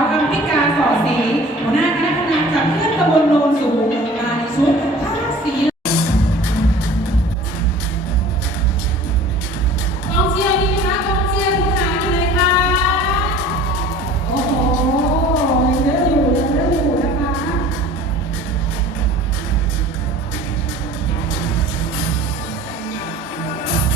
Our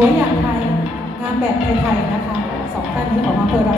สวยอย่างไทยงามแบบไทยๆนะคะสองท่านนี้ของมาเปิดรับ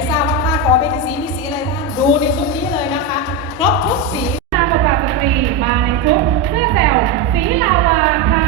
ไม่ทราบว่าผ้าทอเป็นสีมีสีอะไรบ้างดูในชุดนี้เลยนะคะครบทุกสีนาประกาศสตรีมาในชุดเสื้อแซวสีลาวาค่ะ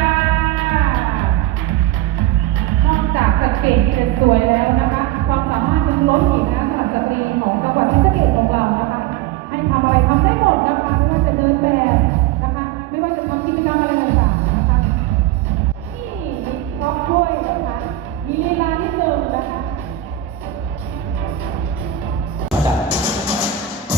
นอกจากกางเกงจะสวยแล้วนะคะ ความสามารถยังล้นอีกนะคะ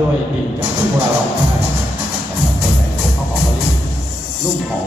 ด้วยดินจากที่พวกเราได้สำหรับคนไหนข้าวขอมมะลิลุ่มหอม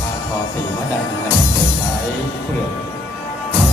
มาขอสีมะดันนะครับยใช้เปลือก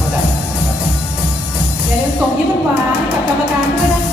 มะดันนะครับอย่าลืมส่งยิ้มหวานให้กับกรรมการด้วยนะคะ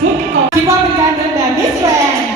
ชุดปอบคิดว่าเป็นการเดินแบบมิสแกรนด์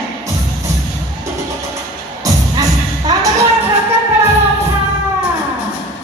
ตามมาด้วยครับกันพลังค่ะ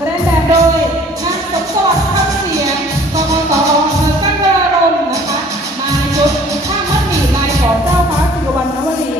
เดินแบบโดยนางสมกอดคำเสียงกมสออเภอตั้งเวลารมนะคะนายยศข้ามัดหมี่ลายของเจ้าฟ้าสุวรรณวดี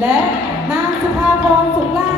และนางสุภาพรสุขล่า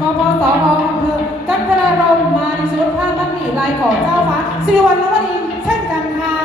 กมสออำเภอตั้งเวลารมมาในชุดผ้ามัดหมี่ลายของเจ้าฟ้าสิริวัณวดีเช่นกันค่ะ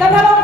กันพลัง